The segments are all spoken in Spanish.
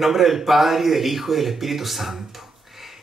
Nombre del Padre, y del Hijo, y del Espíritu Santo.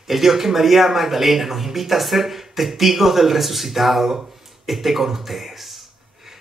El Dios que María Magdalena nos invita a ser testigos del resucitado, esté con ustedes.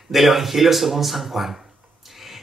Del Evangelio según San Juan.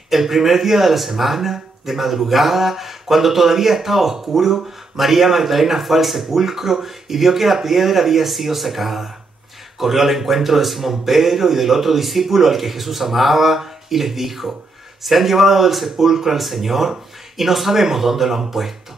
El primer día de la semana, de madrugada, cuando todavía estaba oscuro, María Magdalena fue al sepulcro y vio que la piedra había sido sacada. Corrió al encuentro de Simón Pedro y del otro discípulo al que Jesús amaba y les dijo, se han llevado del sepulcro al Señor y no sabemos dónde lo han puesto.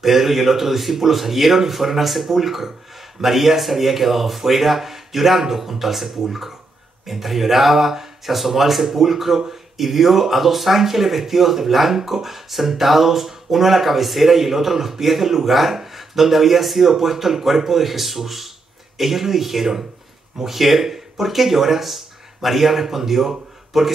Pedro y el otro discípulo salieron y fueron al sepulcro. María se había quedado fuera llorando junto al sepulcro. Mientras lloraba, se asomó al sepulcro y vio a dos ángeles vestidos de blanco sentados, uno a la cabecera y el otro a los pies del lugar donde había sido puesto el cuerpo de Jesús. Ellos le dijeron, Mujer, ¿por qué lloras? María respondió, porque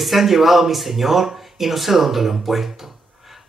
se han llevado a mi Señor y no sé dónde lo han puesto.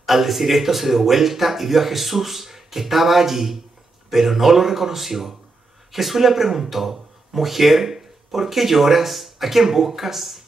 Al decir esto se dio vuelta y vio a Jesús que estaba allí, pero no lo reconoció. Jesús le preguntó, Mujer, ¿por qué lloras? ¿A quién buscas?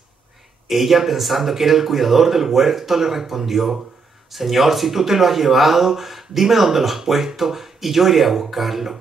Ella, pensando que era el cuidador del huerto, le respondió, Señor, si tú te lo has llevado, dime dónde lo has puesto y yo iré a buscarlo.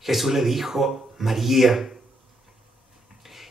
Jesús le dijo, María.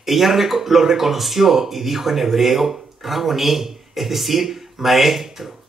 Ella lo reconoció y dijo en hebreo, Raboní, es decir, maestro.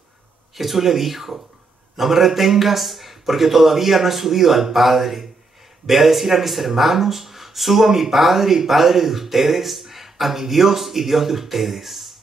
Jesús le dijo, no me retengas porque todavía no he subido al Padre. Ve a decir a mis hermanos, subo a mi Padre y Padre de ustedes, a mi Dios y Dios de ustedes.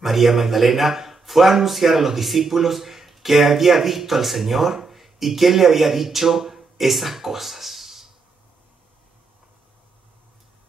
María Magdalena fue a anunciar a los discípulos que había visto al Señor y que le había dicho esas cosas.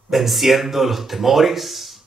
Venciendo los temores,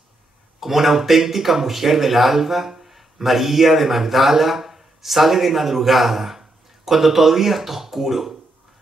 como una auténtica mujer del alba, María de Magdala sale de madrugada, cuando todavía está oscuro.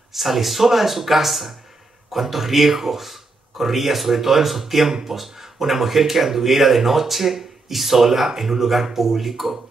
Sale sola de su casa. Cuántos riesgos corría, sobre todo en esos tiempos, una mujer que anduviera de noche y sola en un lugar público.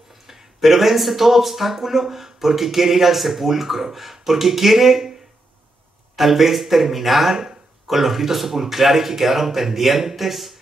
Pero vence todo obstáculo porque quiere ir al sepulcro, porque quiere tal vez terminar con los ritos sepulcrales que quedaron pendientes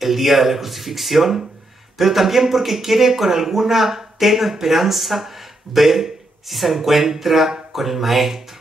el día de la crucifixión pero también porque quiere con alguna tenue esperanza ver si se encuentra con el Maestro.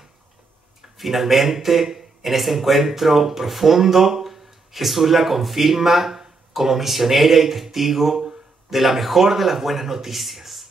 Finalmente, en ese encuentro profundo, Jesús la confirma como misionera y testigo de la mejor de las buenas noticias.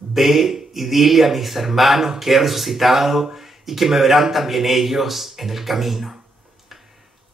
Ve y dile a mis hermanos que he resucitado y que me verán también ellos en el camino.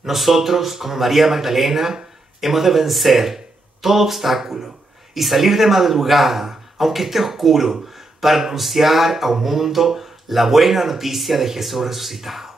Nosotros, como María Magdalena, hemos de vencer todo obstáculo y salir de madrugada, aunque esté oscuro, para anunciar a un mundo la buena noticia de Jesús resucitado.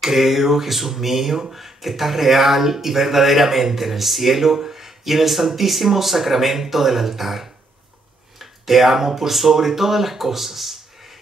Creo, Jesús mío, que estás real y verdaderamente en el cielo y en el santísimo sacramento del altar. Te amo por sobre todas las cosas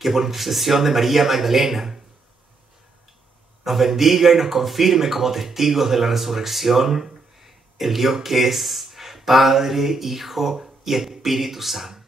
que por intercesión de María Magdalena nos bendiga y nos confirme como testigos de la resurrección el Dios que es Padre, Hijo y Espíritu Santo.